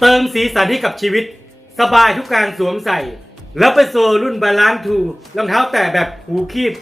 เติมสีสันให้กับชีวิต สบายทุกการสวมใส่ แล้วไปโซรุ่นบาลานซ์ทูรองเท้าแตะแบบหูคีบ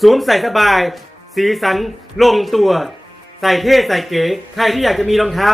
สวมใส่สบาย สีสันลงตัว ใส่เท่ใส่เก๋ ใครที่อยากจะมีรองเท้า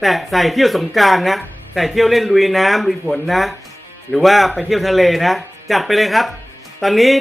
แตะใส่เที่ยวสงการนะ ใส่เที่ยวเล่นลุยน้ำลุยฝนนะ หรือว่าไปเที่ยวทะเลนะ จัดไปเลยครับ ตอนนี้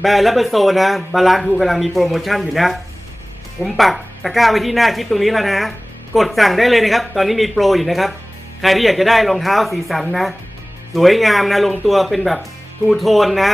แบรนด์และเบอร์โซนะบาลานซ์ทูกำลังมีโปรโมชั่นอยู่นะ ผมปักตะกร้าไว้ที่หน้าคลิปตรงนี้แล้วนะ กดสั่งได้เลยนะครับ ตอนนี้มีโปรอยู่นะครับ ใครที่อยากจะได้รองเท้าสีสันนะ สวยงามนะลงตัวเป็นแบบทูโทนนะ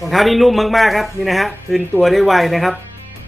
รองเท้านี่นุ่มมากๆครับนี่นะฮะคืนตัวได้ไวนะครับ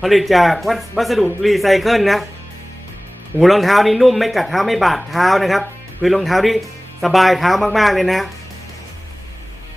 ผลิตจากวัสวัสดุรีไซเคิลนะหูรองเท้านี่นุ่มไม่กัดเท้าไม่บาดเท้านะครับคือรองเท้าที่สบายเท้ามากๆเลยนะ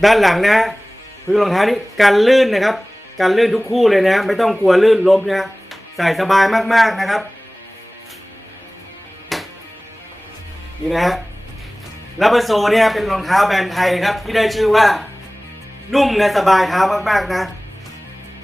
ด้านหลังนะคือรองเท้านี่กันลื่นนะครับกันลื่นทุกคู่เลยนะไม่ต้องกลัวลื่นล้มนะใส่สบายมากๆนะครับ นี่นะฮะลับเบอร์โซเนี่ยเป็นรองเท้าแบรนด์ไทยนะครับ ที่ได้ชื่อว่านุ่มนะสบายเท้ามากๆนะ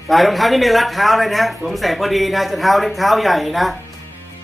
สายรองเท้าที่ไม่รัดเท้าเลยนะฮะสวมใส่พอดีนะจะเท้าเล็กเท้าใหญ่นะ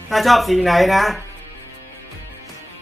ถ้าชอบสีไหนนะ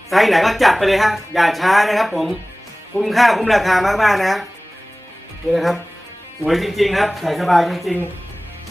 ไซส์ไหนก็จัดไปเลยฮะอย่าช้านะครับผมคุ้มค่าคุ้มราคามากๆนะฮะนี่นะครับ สวยจริง ๆ ครับใส่สบายจริง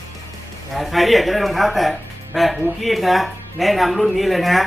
ๆใครที่อยากจะได้รองเท้าแตะแบบหูคีบนะ แนะนำรุ่นนี้เลยนะฮะ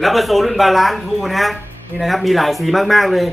แล้วเบอร์โซรุ่นบาลานซ์ทูนะฮะนี่นะครับมีหลายสีมากๆเลย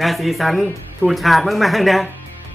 นะสีสันถูดฉาดมากๆนะ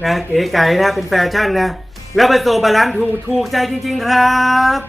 นะเก๋ไก๋นะเป็นแฟชั่นนะแล้วเบอร์โซบาลานซ์ทูถูกใจจริง ๆ ครับ